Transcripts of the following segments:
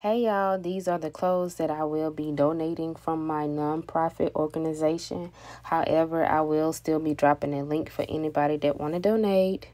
Hey y'all, these are the clothes that I will be donating from my nonprofit organization. However, I will still be dropping a link for anybody that want to donate.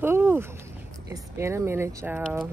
Whew, it's been a minute, y'all.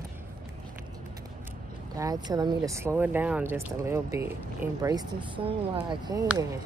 God telling me to slow it down just a little bit. Embrace the sun while I can.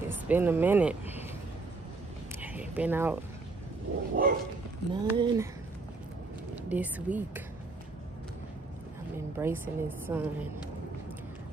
It's been a minute. I've been out none this week embracing his son.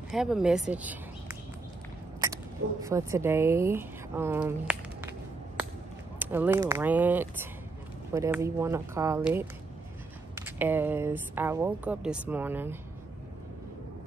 I have a message for today. Um, a little rant, whatever you want to call it. As I woke up this morning,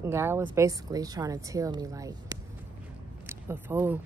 God was basically trying to tell me, like, before,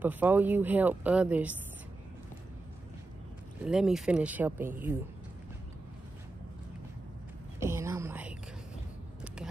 before you help others, let me finish helping you.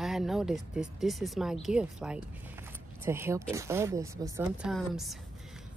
I know this this this is my gift, like to helping others. But sometimes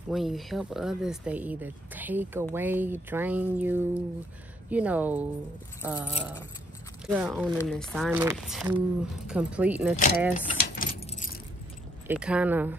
when you help others, they either take away, drain you, you know, uh, you're on an assignment to completing a task. It kind of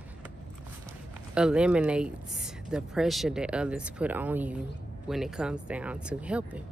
eliminates the pressure that others put on you when it comes down to helping.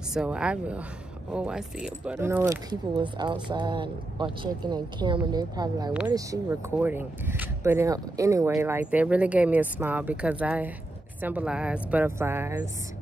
So I will Oh, I see a butter. I know if people was outside or checking a camera, they're probably like, what is she recording? But uh, anyway, like, that really gave me a smile because I symbolize butterflies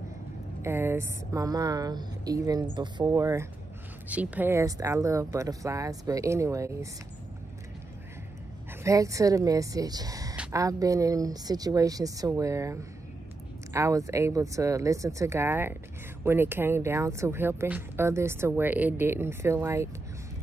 as my mom, even before she passed, I love butterflies. But anyways, back to the message. I've been in situations to where I was able to listen to God when it came down to helping others to where it didn't feel like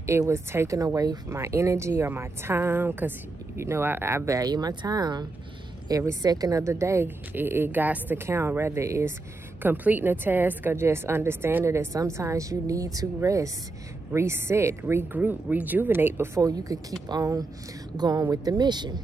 it was taking away my energy or my time because you know I, I, value my time. Every second of the day it, it got to count whether it's completing a task or just understanding that sometimes you need to rest reset regroup rejuvenate before you could keep on going with the mission.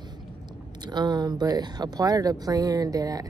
Um, but a part of the plan that I,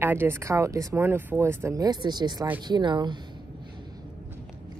I just caught this morning for is the message. It's like, you know,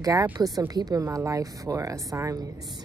God put some people in my life for assignments.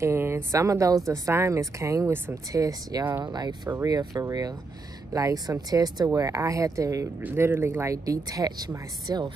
And some of those assignments came with some tests, y'all. Like, for real, for real. Like, some tests to where I had to literally, like, detach myself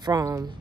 from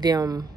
them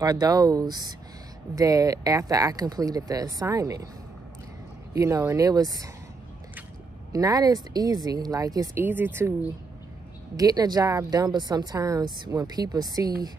or those that after I completed the assignment. You know, and it was not as easy. Like it's easy to getting a job done, but sometimes when people see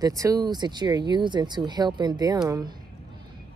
the tools that you're using to helping them,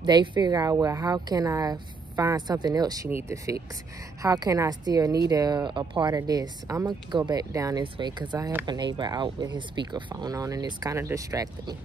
they figure out, well, how can I find something else you need to fix? How can I still need a, a part of this? I'm going to go back down this way because I have a neighbor out with his speakerphone on and it's kind of distracting me.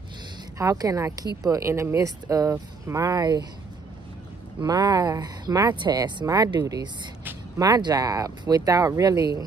How can I keep her in the midst of my my my tasks, my duties, my job without really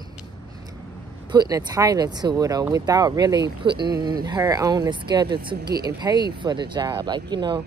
putting a title to it or without really putting her on the schedule to getting paid for the job. Like, you know,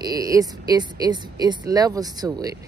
it's it's it's it's levels to it.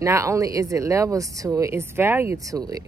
Not only is it levels to it, it's value to it.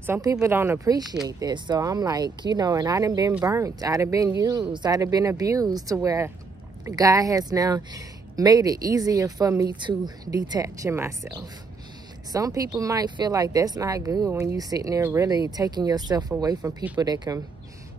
Some people don't appreciate this. So I'm like, you know, and I done been burnt. I'd have been used. I'd have been abused to where God has now made it easier for me to detach in myself some people might feel like that's not good when you sitting there really taking yourself away from people that can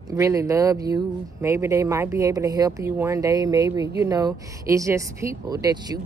really love you. Maybe they might be able to help you one day. Maybe you know it's just people that you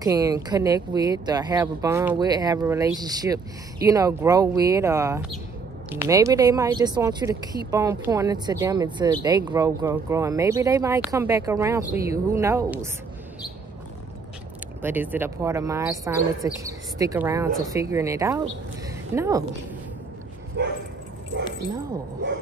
can connect with or have a bond with have a relationship you know grow with or maybe they might just want you to keep on pointing to them until they grow grow grow. And maybe they might come back around for you. Who knows but is it a part of my assignment to stick around to figuring it out? No. No.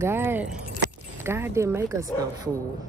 God, God didn't make us no fool.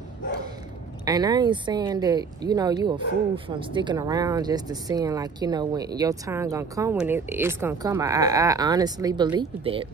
And I ain't saying that, you know, you a fool from sticking around just to seeing like, you know, when your time gonna come, when it, it's gonna come. I, I honestly believe that.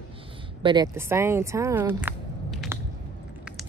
But at the same time,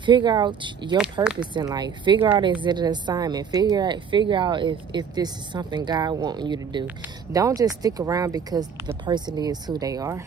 figure out your purpose in life figure out is it an assignment figure out figure out if if this is something god wants you to do don't just stick around because the person is who they are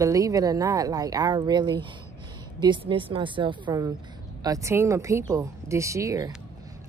believe it or not, like I really dismissed myself from a team of people this year.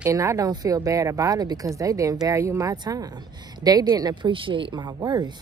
And I don't feel bad about it because they didn't value my time. They didn't appreciate my worth.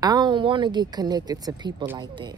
I don't want to get connected to people like that.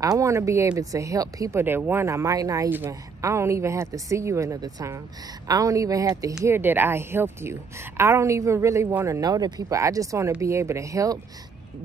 I want to be able to help people that one, I might not even, I don't even have to see you another time. I don't even have to hear that I helped you. I don't even really want to know the people. I just want to be able to help,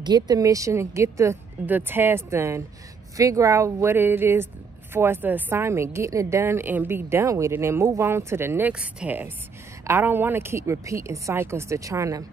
get the mission, get the, the task done, figure out what it is for us the assignment, getting it done and be done with it and move on to the next task. I don't want to keep repeating cycles to trying to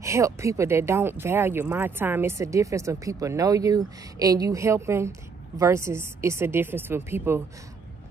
help people that don't value my time. It's a difference when people know you and you helping versus it's a difference when people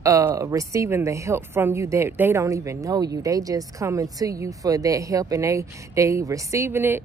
uh, receiving the help from you that they don't even know you. They just coming to you for that help and they they receiving it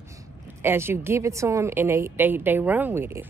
as you give it to them and they they they run with it.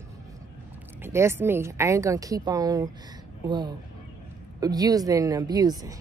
That's me. I ain't gonna keep on well using and abusing.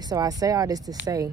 So I say all this to say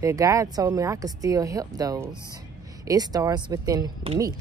that God told me I could still help those it starts within me.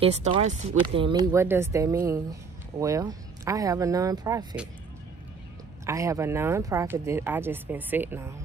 It starts within me. What does that mean? Well, I have a nonprofit. I have a nonprofit that I just been sitting on.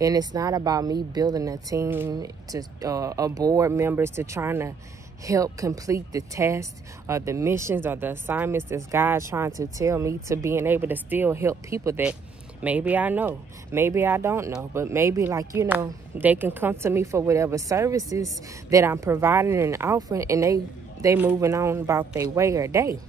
And it's not about me building a team to uh, a board members to trying to help complete the tasks or the missions or the assignments that God's trying to tell me to being able to still help people that maybe I know maybe I don't know, but maybe like, you know, they can come to me for whatever services that I'm providing and offering and they, they moving on about their way or day.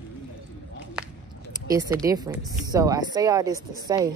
It's a difference. So I say all this to say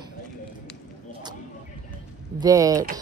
that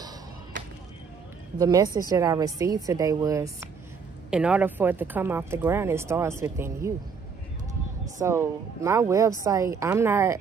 the message that I received today was in order for it to come off the ground, it starts within you. So my website, I'm not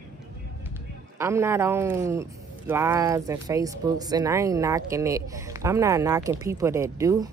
I'm not on lives and Facebooks, and I ain't knocking it. I'm not knocking people that do,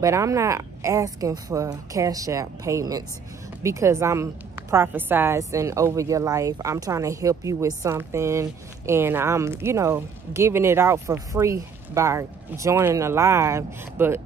but I'm not asking for cash app payments because I'm prophesizing over your life. I'm trying to help you with something, and I'm, you know, giving it out for free by joining the live, but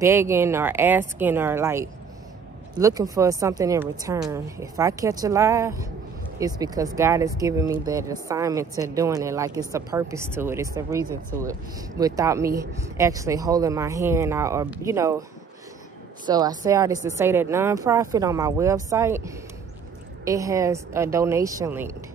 begging or asking or like looking for something in return. If I catch a live, it's because God has given me that assignment to doing it. Like it's a purpose to it. It's a reason to it without me actually holding my hand out or, you know. So I say all this to say that nonprofit on my website, it has a donation link.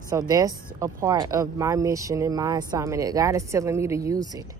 So that's a part of my mission and my assignment that God is telling me to use it.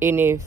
And if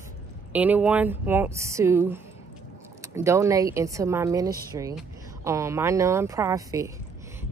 anyone wants to donate into my ministry, um, my nonprofit,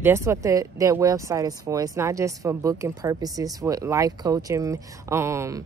that's what the, that website is for. It's not just for booking purposes, for life coaching, um,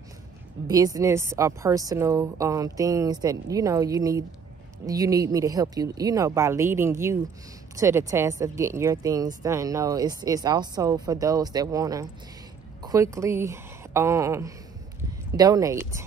business or personal um, things that, you know, you need you need me to help you, you know, by leading you to the task of getting your things done. No, it's it's also for those that want to quickly um, donate.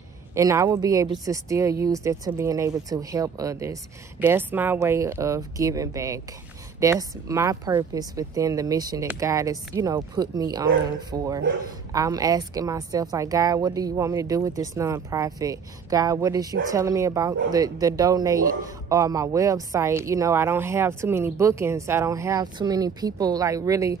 And I will be able to still use that to being able to help others. That's my way of giving back that's my purpose within the mission that God has, you know, put me on for. I'm asking myself, like, God, what do you want me to do with this nonprofit? God, what is you telling me about the, the donate or my website? You know, I don't have too many bookings. I don't have too many people, like, really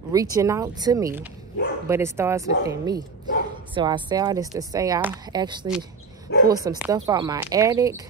reaching out to me. But it starts within me. So I say all this to say I actually pull some stuff out my attic.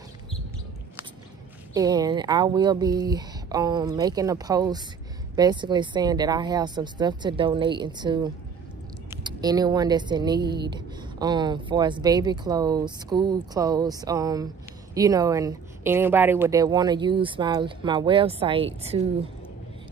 And I will be um, making a post basically saying that I have some stuff to donate into anyone that's in need um, for us baby clothes, school clothes, um, you know, and anybody would that want to use my, my website to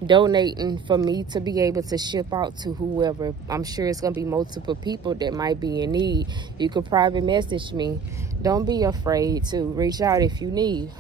donating for me to be able to ship out to whoever. I'm sure it's going to be multiple people that might be in need. You could private message me. Don't be afraid to reach out if you need.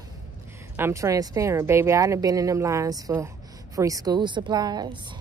I'm transparent, baby. I done been in them lines for free school supplies.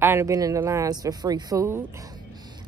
I done been in the lines for free food.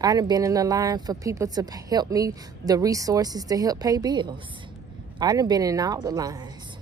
I done been in the line for people to help me, the resources to help pay bills. I done been in all the lines.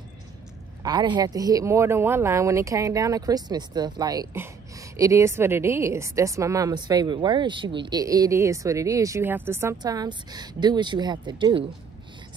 I didn't have to hit more than one line when it came down to Christmas stuff. Like, it is what it is. That's my mama's favorite word. She would, it, it is what it is. You have to sometimes do what you have to do.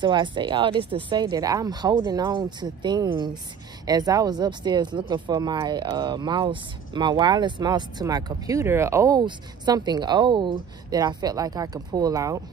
So I say all this to say that I'm holding on to things. As I was upstairs looking for my uh, mouse, my wireless mouse to my computer, old something old that I felt like I could pull out.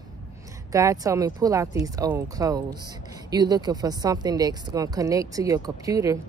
God told me pull out these old clothes. You looking for something that's gonna connect to your computer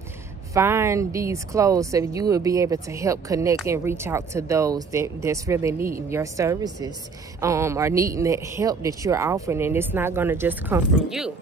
find these clothes so you will be able to help connect and reach out to those that, that's really needing your services um, or needing that help that you're offering. And it's not going to just come from you.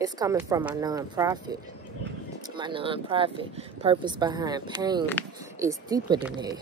It's coming from my nonprofit. My nonprofit, Purpose Behind Pain, is deeper than that.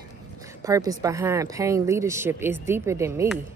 Purpose Behind Pain Leadership is deeper than me.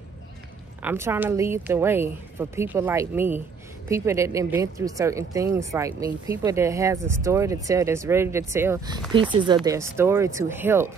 I'm trying to lead the way for people like me people that have been through certain things like me, people that has a story to tell, that's ready to tell pieces of their story to help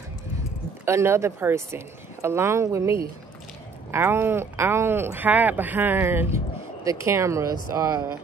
another person along with me. I don't I don't hide behind the cameras or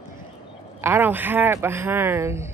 I don't hide behind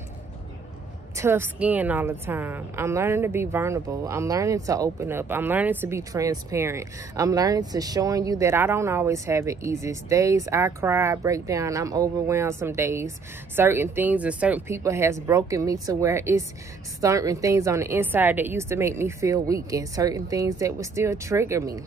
tough skin all the time. I'm learning to be vulnerable. I'm learning to open up. I'm learning to be transparent. I'm learning to showing you that I don't always have it easy. Days I cry, break down, I'm overwhelmed some days. Certain things and certain people has broken me to where it's certain things on the inside that used to make me feel weak and certain things that would still trigger me.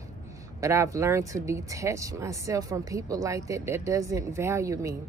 But I've learned to detach myself from people like that that doesn't value me.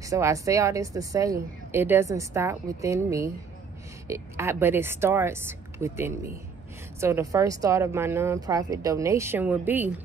So I say all this to say it doesn't stop within me. It, I, but it starts within me. So the first thought of my nonprofit donation would be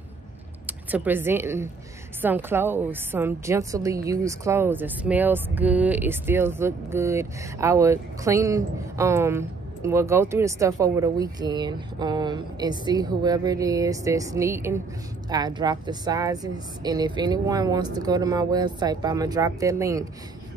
to presenting some clothes, some gently used clothes. It smells good. It still look good. I would clean, um, we'll go through the stuff over the weekend um, and see whoever it is that's needing. I drop the sizes. And if anyone wants to go to my website, I'm going to drop that link.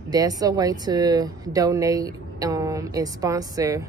That's a way to donate um, and sponsor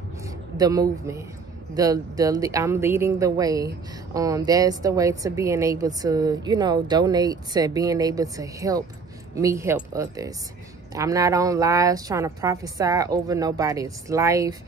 the movement. The the I'm leading the way. Um, that's the way to being able to you know donate to being able to help me help others. I'm not on lives trying to prophesy over nobody's life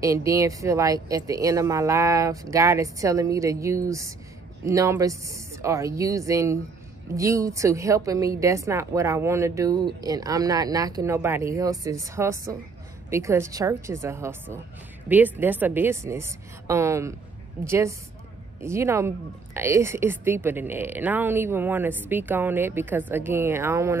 and then feel like at the end of my life, God is telling me to use numbers or using you to helping me. That's not what I want to do. And I'm not knocking nobody else's hustle because church is a hustle. Biz that's a business. Um, just you know, it's it's deeper than that, and I don't even want to speak on it because again, I don't want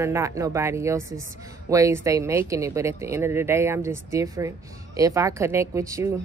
to knock nobody else's ways they making it. But at the end of the day, I'm just different. If I connect with you,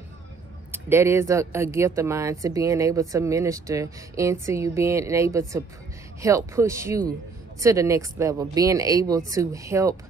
that is a, a gift of mine to being able to minister into you, being able to help push you to the next level, being able to help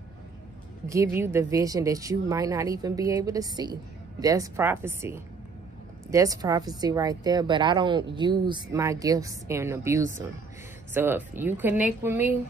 give you the vision that you might not even be able to see. That's prophecy. That's prophecy right there. But I don't use my gifts and abuse them. So if you connect with me,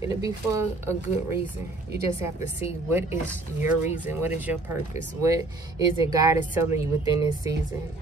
it'll be for a good reason. You just have to see what is your reason, what is your purpose, what is it God is telling you within this season.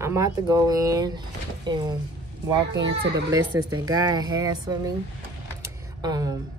I'm about to go in and walk into the blessings that God has for me. Um,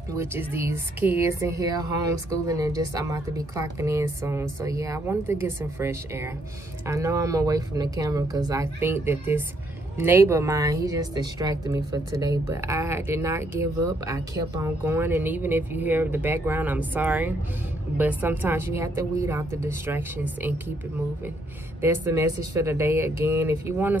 which is these kids in here homeschooling and just I'm about to be clocking in soon. So yeah, I wanted to get some fresh air. I know I'm away from the camera because I think that this neighbor of mine, he just distracted me for today. But I did not give up. I kept on going. And even if you hear the background, I'm sorry. But sometimes you have to weed out the distractions and keep it moving. That's the message for the day. Again, if you want to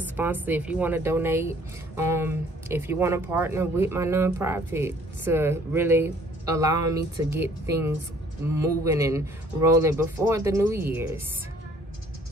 sponsor, if you want to donate, um, if you want to partner with my nonprofit to really allow me to get things moving and rolling before the New Year's,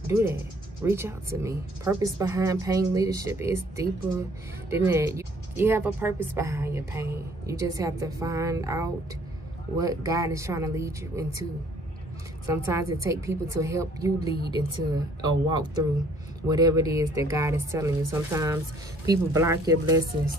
do that reach out to me. Purpose behind pain leadership is deeper than that. You, have a purpose behind your pain. You just have to find out what God is trying to lead you into. Sometimes it takes people to help you lead into or walk through whatever it is that God is telling you. Sometimes people block your blessings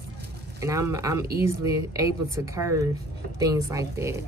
and I'm I'm easily able to curve things like that.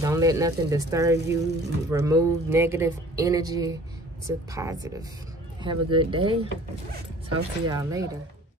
Don't let nothing disturb you. Remove negative energy to positive. Have a good day. Talk to y'all later.